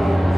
Bye.